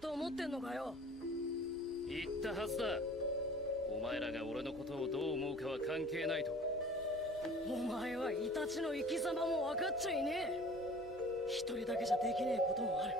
と思ってんのかよ。言ったはずだ。お前らが俺のことをどう思うかは関係ないと。お前はイタチの生き様も分かっちゃいねえ。一人だけじゃできねえこともある。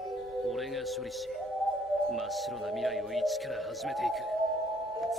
俺が処理し真っ白な未来を一から始めていく。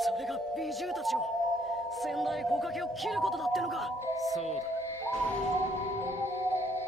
それが美獣たちを仙台五掛けを切ることだってのか。そうだ。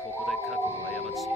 ここで過去の過ち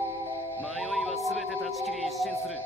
迷いは全て断ち切り一新する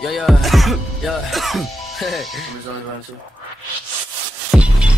yeah, yeah, yeah. Hey,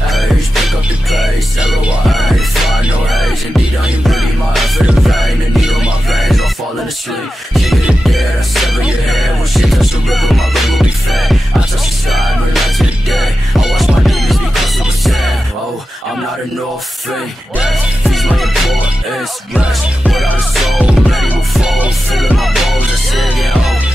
Hey, pick up the pace, L-O-I-A, fly no haze Indeed, I am bleeding my effort in vain The needle my veins, I'm falling asleep King of the dead, I sever your head. When shit touch the river, my ring will be fed I touch the sky, burn light to the day. I watch my demons because it was sad. Oh, I'm not an orphan. Death feeds my importance Rest. Without a soul, many will fall. Feeling my bones,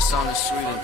Found the sound of Sweden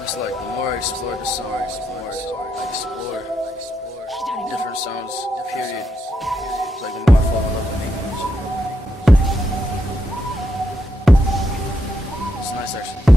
It's like the more I explore the songs, the more I explore different sounds, period. It's like the more I fall in love with music. It's nice actually.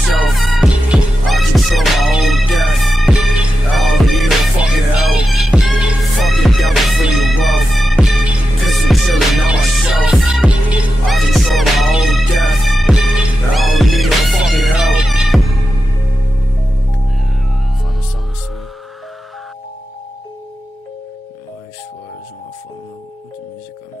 Wanna fall in love with the music I make.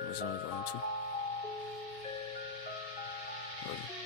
It was only volume two. Love you.